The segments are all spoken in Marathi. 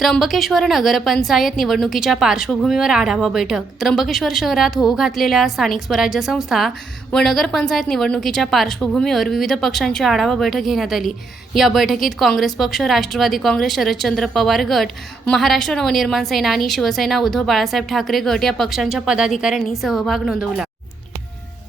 त्र्यंबकेश्वर नगरपंचायत निवडणुकीच्या पार्श्वभूमीवर आढावा बैठक. त्र्यंबकेश्वर शहरात होऊ घातलेल्या स्थानिक स्वराज्य संस्था व नगरपंचायत निवडणुकीच्या पार्श्वभूमीवर विविध पक्षांची आढावा बैठक घेण्यात आली. या बैठकीत काँग्रेस पक्ष राष्ट्रवादी काँग्रेस शरदचंद्र पवार गट महाराष्ट्र नवनिर्माण सेना आणि शिवसेना उद्धव बाळासाहेब ठाकरे गट या पक्षांच्या पदाधिकाऱ्यांनी सहभाग नोंदवला.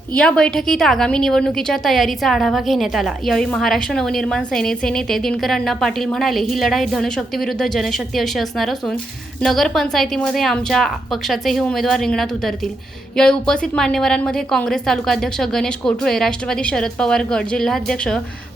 या बैठकीत आगामी निवडणुकीच्या तयारीचा आढावा घेण्यात आला. यावेळी महाराष्ट्र नवनिर्माण सेनेचे नेते दिनकर अण्णा पाटील म्हणाले ही लढाई धनशक्ती विरुद्ध जनशक्ती अशी असणार असून नगरपंचायतीमध्ये आमच्या पक्षाचेही उमेदवार रिंगणात उतरतील. यावेळी उपस्थित मान्यवरांमध्ये काँग्रेस तालुकाध्यक्ष गणेश कोठुळे राष्ट्रवादी शरद पवार गट जिल्हाध्यक्ष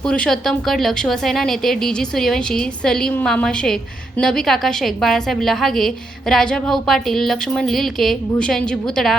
पुरुषोत्तम कडलक शिवसेना नेते डी जी सूर्यवंशी सलीम मामा शेख नबी काका शेख बाळासाहेब लहागे राजाभाऊ पाटील लक्ष्मण लिलके भूषणजी भुतडा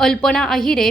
अल्पना अहिरे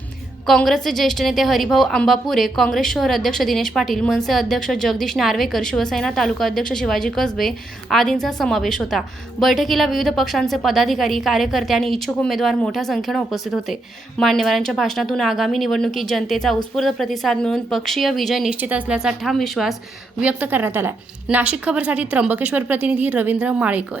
काँग्रेसचे ज्येष्ठ नेते हरिभाऊ आंबापुरे काँग्रेस शहर अध्यक्ष दिनेश पाटील मनसे अध्यक्ष जगदीश नार्वेकर शिवसेना तालुका अध्यक्ष शिवाजी कसबे आदींचा समावेश होता. बैठकीला विविध पक्षांचे पदाधिकारी कार्यकर्ते आणि इच्छुक उमेदवार मोठ्या संख्येनं उपस्थित होते. मान्यवरांच्या भाषणातून आगामी निवडणुकीत जनतेचा उत्स्फूर्त प्रतिसाद मिळून पक्षीय विजय निश्चित असल्याचा ठाम विश्वास व्यक्त करण्यात आला नाशिक खबरसाठी त्र्यंबकेश्वर प्रतिनिधी रवींद्र माळेकर.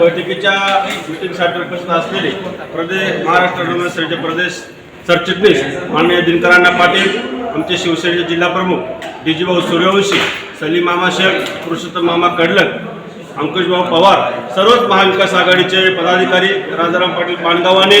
बैठकीच्या उपस्थित असलेले प्रदेश महाराष्ट्र प्रदेश सरचिटणीस माननीय दिनकरांना पाटील आमचे शिवसेनेचे जिल्हाप्रमुख डीजीभाऊ सूर्यवंशी सलीम मामा शेख पुरुषोत्तम मामा कडलक अंकुशभाऊ पवार सर्वच महाविकास आघाडीचे पदाधिकारी राजाराम पाटील पानगावाने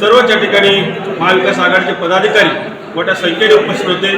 सर्वच या ठिकाणी महाविकास आघाडीचे पदाधिकारी मोठ्या संख्येने उपस्थित होते.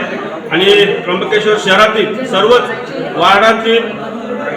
आणि त्र्यंबकेश्वर शहरातील सर्वच वार्डातील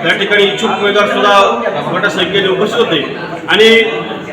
या ठिकाणी इच्छुक उमेदवार सुद्धा मोठ्या संख्येने उपस्थित होते. आणि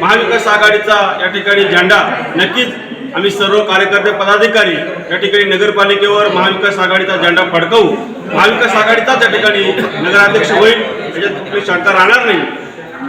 महाविकास आघाडीचा या ठिकाणी झेंडा नक्कीच आम्ही सर्व कार्यकर्ते पदाधिकारी या ठिकाणी नगरपालिकेवर महाविकास आघाडीचा झेंडा फडकवू. महाविकास आघाडीचाच त्या ठिकाणी नगराध्यक्ष होईल याच्यात कुठली शंका राहणार नाही.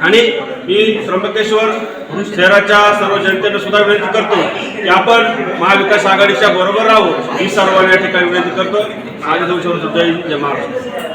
आणि मी त्र्यंबकेश्वर शहराच्या सर्व जनतेने सुद्धा विनंती करतो की आपण महाविकास आघाडीच्या बरोबर राहू. ही सर्वांना या ठिकाणी विनंती करतो. आज जय जय महाराष्ट्र.